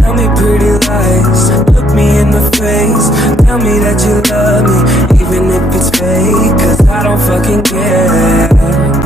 Tell me pretty lies, look me in the face. Tell me that you love me, even if it's I don't fucking care. I'm.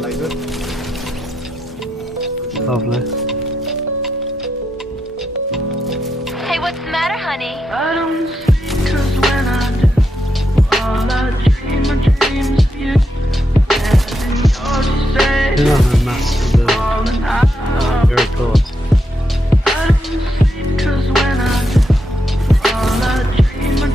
Laser. Lovely. Hey, what's the matter, honey?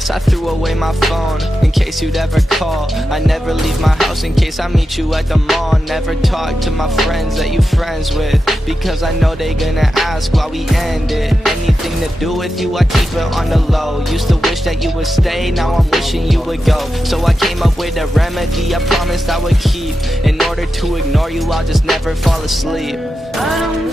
Yes, I threw away my phone in case you'd ever call. I never leave my house in case I meet you at the mall. Never talk to my friends that you friends with because I know they gonna ask why we ended. Anything to do with you, I keep it on the low. Used to wish that you would stay, now I'm wishing you would go. So I came up with a remedy I promised I would keep. In order to ignore you, I'll just never fall asleep. I don't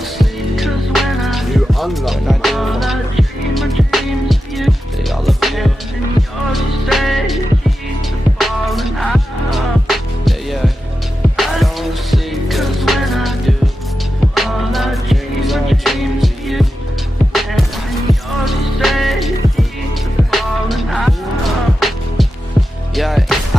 sleep 'cause when I You unlock.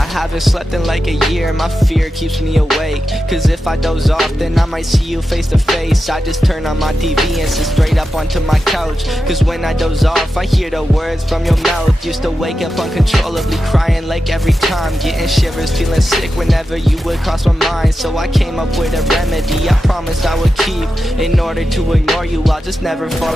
Haven't slept in like a year, my fear keeps me awake. Cause if I doze off, then I might see you face to face. I just turn on my TV and sit straight up onto my couch. Cause when I doze off, I hear the words from your mouth. Used to wake up uncontrollably crying like every time. Getting shivers, feeling sick whenever you would cross my mind. So I came up with a remedy I promised I would keep. In order to ignore you, I'll just never fall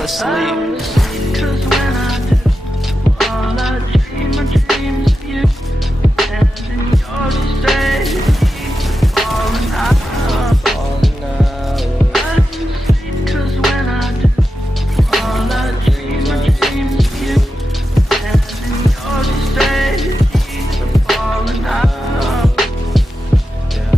asleep. Cause when I do,